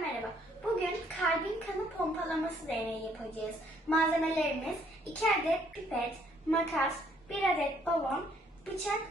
Merhaba. Bugün kalbin kanı pompalaması deneyi yapacağız. Malzemelerimiz 2 adet pipet, makas, 1 adet balon, bıçak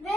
ve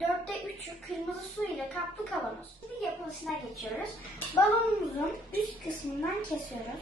4'te 3'ü kırmızı su ile kaplı kavanoz. Şimdi yapılışına geçiyoruz. Balonumuzun üst kısmından kesiyoruz.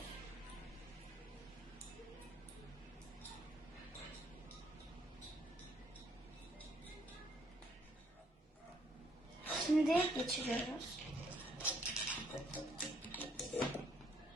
Şimdi geçiriyoruz.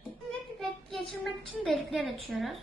Şimdi pipet geçirmek için delikler açıyoruz.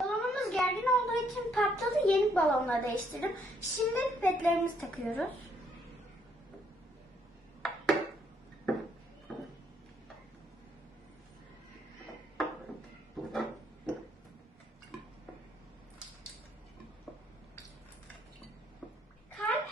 Balonumuz gergin olduğu için patladı. Yeni balonla değiştirdim. Şimdi pipetlerimizi takıyoruz. Kalp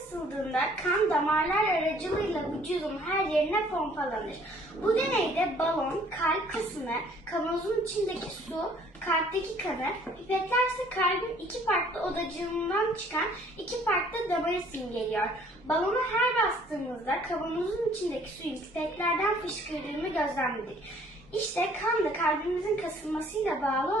her kısıldığında kan damarlar aracılığıyla vücudun her yerine pompalanır. Bu deneyde balon kalp kısmı, kavanozun içindeki su, kalpteki kanı, pipetler ise kalbin iki farklı odacığından çıkan iki farklı damarı simgeliyor. Balona her bastığımızda kavanozun içindeki suyun pipetlerden fışkırdığını gözlemledik. İşte kan da kalbimizin kasılmasıyla bağlı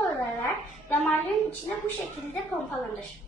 olarak damarların içine bu şekilde pompalanır.